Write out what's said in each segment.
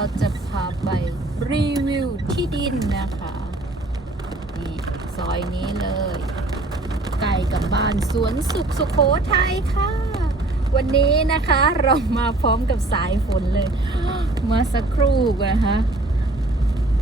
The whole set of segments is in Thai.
เราจะพาไปรีวิวที่ดินนะคะ นี่ซอยนี้เลยใกล้กับบ้านสวนสุขสุโขทัยค่ะ วันนี้นะคะเรามาพร้อมกับสายฝนเลยเมื่อสักครู่นะคะ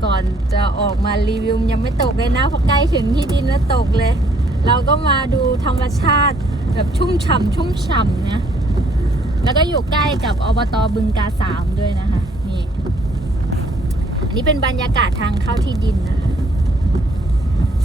ก่อนจะออกมารีวิวยังไม่ตกเลยนะพอใกล้ถึงที่ดินแล้วตกเลย เราก็มาดูธรรมชาติแบบชุ่มฉ่ำชุ่มฉ่ำนะแล้วก็อยู่ใกล้กับอบตบึงกาสามด้วยนะคะ นี่เป็นบรรยากาศทางเข้าที่ดินนะคะ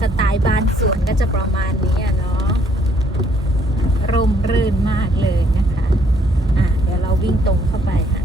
สไตล์บ้านสวนก็จะประมาณนี้อะเนาะร่มรื่นมากเลยนะคะ อะ เดี๋ยวเราวิ่งตรงเข้าไปค่ะ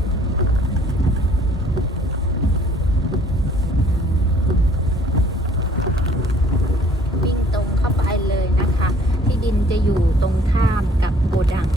วิ่งตรงเข้าไปเลยนะคะ ที่ดินจะอยู่ตรงข้ามกับโกดัง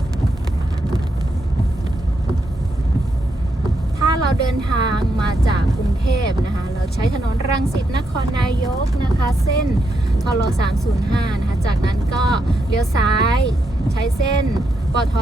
ถ้าเราเดินทางมาจากกรุงเทพนะคะ เรา ใช้ถนนรังสิตนครนายกนะคะ เส้นทล305 นะคะ จากนั้นก็เลี้ยวซ้ายใช้เส้นปท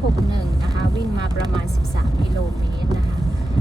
3261 นะคะ วิ่งมาประมาณ 13 กิโลเมตรนะคะ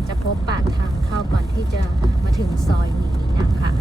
จะพบปากทางเข้าก่อนที่จะมาถึงซอยนี้นะคะ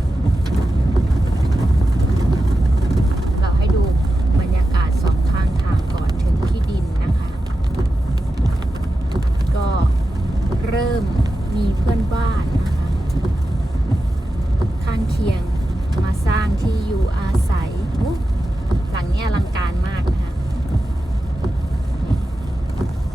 เราให้ดูบรรยากาศสองข้างทางก่อนถึงที่ดินนะคะ ก็เริ่มมีเพื่อนบ้านนะคะ ข้างเคียงมาสร้างที่อยู่อาศัยอุ๊ยหลังนี้อลังการมากนะคะ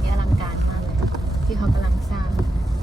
นี่อลังการมากเลย ที่เขากำลังสร้าง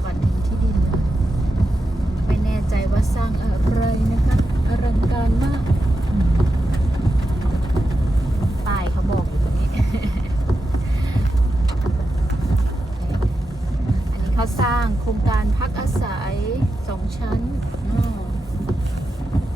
ก่อนถึงที่ดินนะคะไม่แน่ใจว่าสร้างอะไรนะคะอลังการมาก ป้ายเขาบอกอยู่ตรงนี้ อันนี้เขาสร้างโครงการพักอาศัยสองชั้น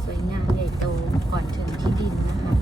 สวยงามใหญ่โตก่อนถึงที่ดินนะคะ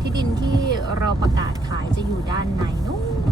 ที่ดินที่เราประกาศขายจะอยู่ด้านในนู้น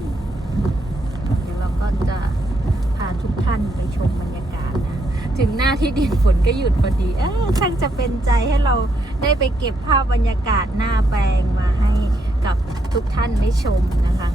เดี๋ยวเราก็จะพาทุกท่านไปชมบรรยากาศนะ ถึงหน้าที่ดินฝนก็หยุดพอดีเออช่างจะเป็นใจให้เราได้ไปเก็บภาพบรรยากาศหน้าแปลงมาให้กับทุกท่านได้ชมนะคะ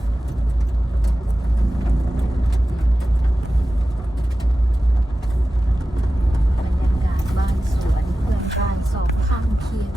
บรรยากาศบ้านสวนเพื่อนบ้านสองข้างเคียง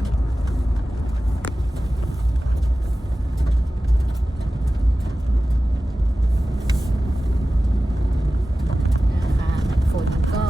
นะคะฝนก็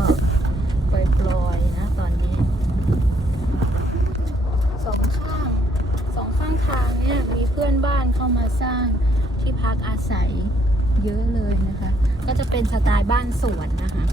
ปล่อยๆนะตอนนี้ สองข้างสองข้างทางเนี่ยมีเพื่อนบ้านเข้ามาสร้างที่ พักอาศัยเยอะเลยนะคะ ก็จะเป็นสไตล์บ้านสวนนะคะ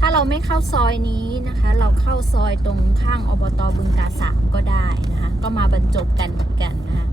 ถ้าเราไม่เข้าซอยนี้นะคะ เราเข้าซอยตรงข้างอบตบึงกาสามก็ได้นะคะ ก็มาบรรจบกันเหมือนกันนะคะ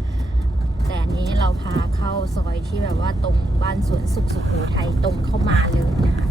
แต่นนี้เราพาเข้าซอยที่แบบว่าตรงบ้านสวนสุขสุขโขทัยตรงเข้ามาเลยนะคะ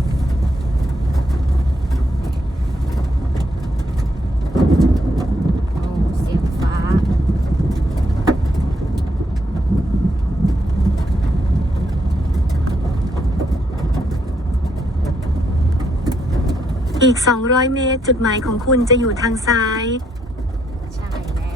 โอ้เสียงฟ้า อีก 200 เมตร จุดหมายของคุณจะอยู่ทางซ้าย ใช่แล้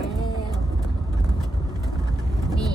วนี่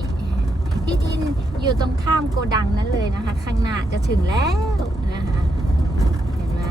ที่ดินอยู่ตรงข้ามโกดังนั้นเลยนะคะ ข้างหน้าจะถึงแล้วนะคะเห็นไหม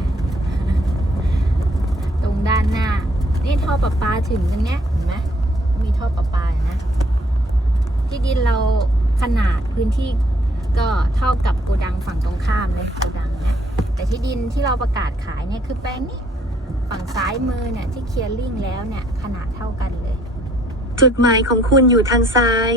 ตรงด้านหน้า นี่ท่อประปาถึงตรงเนี้ยเห็นไหมมีท่อประปาอยู่นะที่ดินเราขนาดพื้นที่ก็เท่ากับโกดังฝั่งตรงข้ามเลยโกดังเนี่ย แต่ที่ดินที่เราประกาศขายเนี่ยคือแปลงนี้ ฝั่งซ้ายมือเนี่ยที่เคลียร์ลิงแล้วเนี่ยขนาดเท่ากันเลย จุดหมายของคุณอยู่ทางซ้าย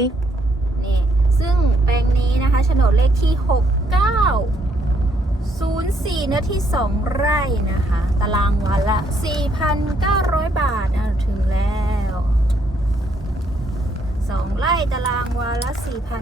นี่ ซึ่งแปลงนี้นะคะโฉนดเลขที่ 6904 เนื้อที่ 2 ไร่นะคะ ตารางวันละ 4,900 บาทอะถึงแล้ว 2 ไร่ตารางวันละ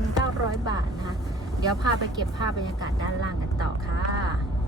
4,900 บาทนะคะ เดี๋ยวพาไปเก็บภาพบรรยากาศด้านล่างกันต่อค่ะส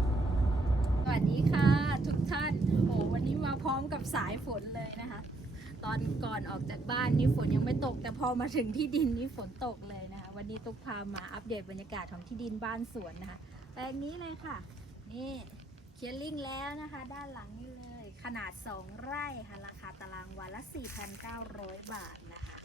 วัสดีค่ะทุกท่านโอ้วันนี้มาพร้อมกับสายฝนเลยนะคะ ตอนก่อนออกจากบ้านนี่ฝนยังไม่ตก แต่พอมาถึงที่ดินนี่ฝนตกเลยนะคะ วันนี้ตุ๊กพามาอัปเดตบรรยากาศของที่ดินบ้านสวนนะคะแปลงนี้เลยค่ะ นี่เคลียร์ลิงแล้วนะคะ ด้านหลังนี่เลย ขนาด 2 ไร่ค่ะราคาตารางวันละ 4,900 บาทนะคะ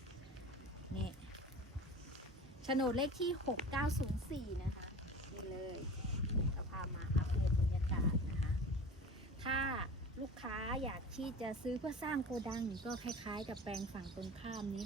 นี่โฉนดเลขที่ 6904 นะคะนี่เลยจะพามาอัปเดตบรรยากาศ ลูกค้าอยากที่จะซื้อเพื่อสร้างโกดังก็คล้ายๆ กับแปลงฝั่งตรงข้ามนี้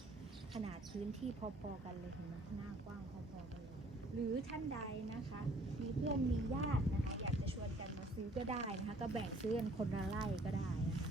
ขนาดพื้นที่พอๆกันเลยเห็นไหมหน้ากว้างพอๆกันเลยหรือท่านใดนะคะ มีเพื่อนมีญาตินะคะ อยากจะชวนกันมาซื้อก็ได้นะคะ ก็แบ่งซื้อกันคนละไร่ก็ได้นะคะ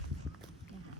เนี่ยค่ะ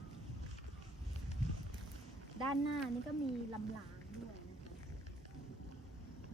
ด้านหน้านี่ก็มีลำรางด้วยนะคะ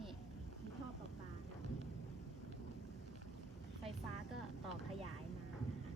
นี่มีท่อประปาไฟฟ้าก็ต่อขยายมานะคะ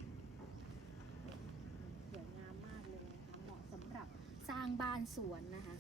สวยงามมากเลยนะคะ เหมาะสำหรับสร้างบ้านสวนนะคะ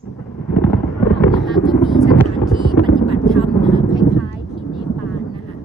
ข้างๆนะคะก็มีสถานที่ปฏิบัติธรรมคล้ายๆที่เนปาลนะคะ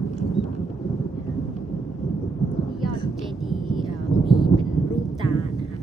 ยอดเจดีย์มีเป็นรูปตานะคะ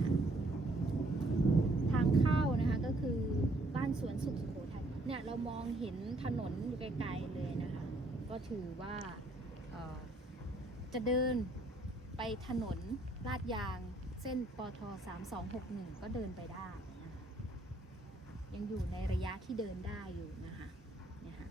คะทางเข้านะคะก็คือบ้านสวนสุขโขทัยเนี่ยเรามองเห็นถนนอยู่ไกลๆเลยนะคะ ก็ถือว่าจะเดิน ไปถนนลาดยาง เส้นปท3261 ก็เดินไปได้นะคะยังอยู่ในระยะที่เดินได้อยู่นะคะเนี่ยค่ะ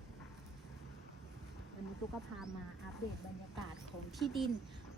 วันนี้ตุ๊กก็พามาอัปเดตบรรยากาศของที่ดิน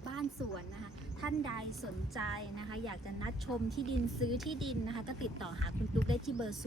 บ้านสวนนะคะ ท่านใดสนใจนะคะ อยากจะนัดชมที่ดินซื้อที่ดินนะคะ ก็ติดต่อหาคุณตุ๊กได้ที่เบอร์ 099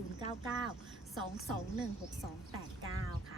2216289 ค่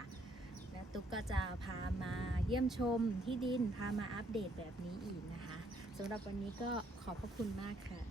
ะแล้ว ตุ๊กก็จะพามาเยี่ยมชมที่ดินพามาอัปเดตแบบนี้อีกนะคะสำหรับวันนี้ก็ขอบพระคุณมากค่ะ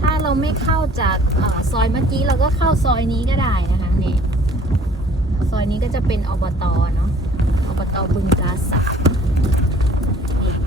ถ้าเราไม่เข้าจากอซอยเมื่อกี้เราก็เข้าซอยนี้ก็ได้นะคะเนี่ซ อยนี้ก็จะเป็นอบตเนาะอบตบึงกาสาม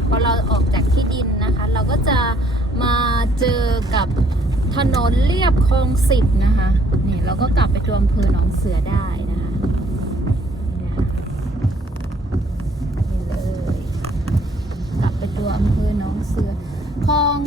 พอเราออกจากที่ดินนะคะ เราก็จะมาเจอกับถนนเรียบคลองสิบนะคะเนี่ยเราก็กลับไปตัวอำเภอหนองเสือได้นะคะนี่นะคะนี่เลยกลับไปตัวอำเภอหนองเสือคลอง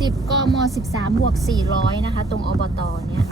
สิบกมสิบสามบวกสี่ร้อยนะคะ ตรงอบตเนี้ย